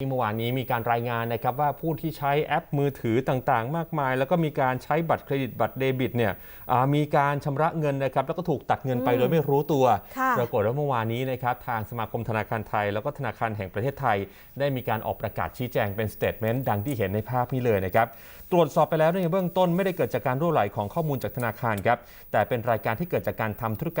ที่เมื่อวานนี้มีการรายงานนะครับว่าผู้ที่ใช้แอปมือถือต่างๆ มากมาย แล้วก็มีการใช้บัตรเครดิตบัตรเดบิตเนี่ยอ่ามีการชำระเงินนะครับแล้วก็ถูกตัดเงินไปโดยไม่รู้ตัวค่ะปรากฏว่าเมื่อวานนี้นะครับทางสมาคมธนาคารไทย แล้วก็ธนาคารแห่งประเทศไทย ได้มีการออกประกาศชี้แจงเป็นสเตทเมนต์ดังที่เห็นในภาพนี้เลยนะครับตรวจสอบไปแล้วในเบื้องต้นไม่ได้เกิดจากการรั่วไหลของข้อมูลจากธนาคารครับแต่เป็นรายการที่เกิดจากการทำธุรกร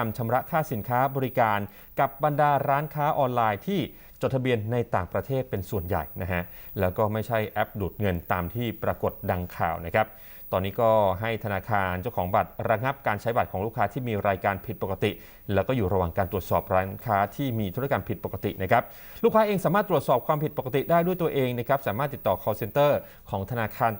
รมชำระค่าสินค้าบริการ กับบรรดาร้านค้าออนไลน์ที่จดทะเบียนในต่างประเทศเป็นส่วนใหญ่นะฮะแล้วก็ไม่ใช่แอปดูดเงินตามที่ปรากฏดังข่าวนะครับตอนนี้ก็ให้ธนาคารเจ้าของบัตรระงับการใช้บัตรของลูกค้าที่มีรายการผิดปกติ แล้วก็อยู่ระหว่างการตรวจสอบร้านค้าที่มีธุรกรรมผิดปกตินะครับลูกค้าเองสามารถตรวจสอบความผิดปกติได้ด้วยตัวเองนะครับสามารถติดต่อ call center ของธนาคาร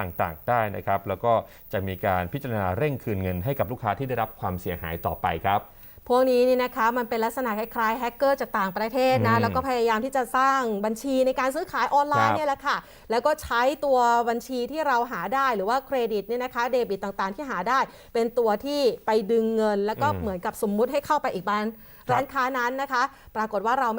ต่างๆ ได้นะครับ แล้วก็จะมีการพิจารณาเร่งคืนเงินให้กับลูกค้าที่ได้รับความเสียหายต่อไปครับ พวกนี้นี่นะคะมันเป็นลักษณะคล้ายๆแฮกเกอร์จากต่างประเทศอืนะมแล้วก็พยายามที่จะสร้างบัญชีในการซื้อขายออนไลครัน์บเนี่ยแหละค่ะ แล้วก็ใช้ตัวบัญชีที่เราหาได้หรือว่าเครดิตเนี่ยนะคะเดบิตต่างๆที่หาได้ เป็นตัวที่ไปดึงเงิน แล้วก็อืมเหมือนกับสมมุติให้เข้าไปอีกบ้านครับร้านค้านั้นนะคะ ปรากฏว่าเราไ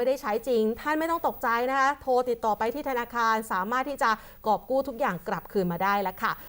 ม่ได้ใช้จริง ท่านไม่ต้องตกใจนะคะ โทรติดต่อไปที่ธนาคารสามารถที่จะกอบกู้ทุกอย่างกลับคืนมาได้แล้วค่ะ